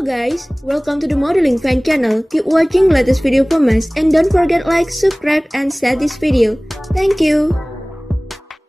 Hello guys, welcome to the Modeling Fan channel. Keep watching latest video from us and don't forget like, subscribe and share this video. Thank you.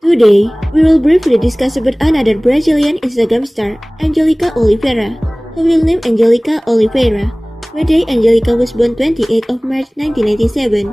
Today, we will briefly discuss about another Brazilian Instagram star, Angelica Oliveira. Her real name Angelica Oliveira. Birthday Angelica was born 28 of March 1997.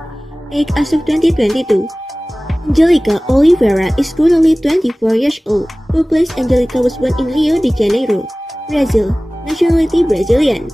Age as of 2022. Angelica Oliveira is currently 24 years old. Birthplace Angelica was born in Rio de Janeiro, Brazil. Nationality Brazilian.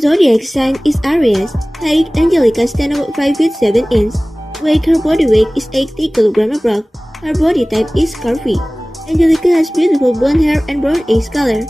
Zodiac sign is Aries. Height Angelica stands about 5 feet 7 inches. Weight her body weight is 80 kg approx. Her body type is curvy. Angelica has beautiful blonde hair and brown eyes color.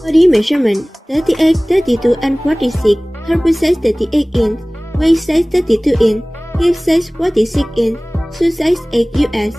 Body measurement 38, 32, and 46. Her size 38 inch. Waist size 32 inch. Hip size 46 inch. Shoe size 8 US.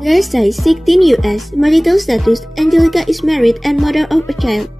Dress size 16 US. Marital status Angelica is married and mother of a child.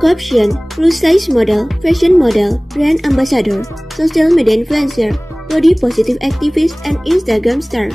Caption, plus size model, fashion model, brand ambassador, social media influencer, body positive activist, and Instagram star.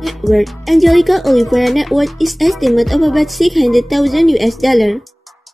Net worth, Angelica Oliveira net worth is estimated of about 600,000 US dollar.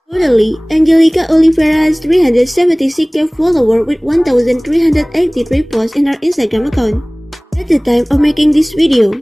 Totally, Angelica Oliveira has 376k followers with 1,383 posts in her Instagram account. At the time of making this video,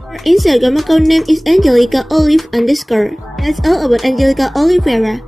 her Instagram account name is Angelica Olive underscore. That's all about Angelica Oliveira.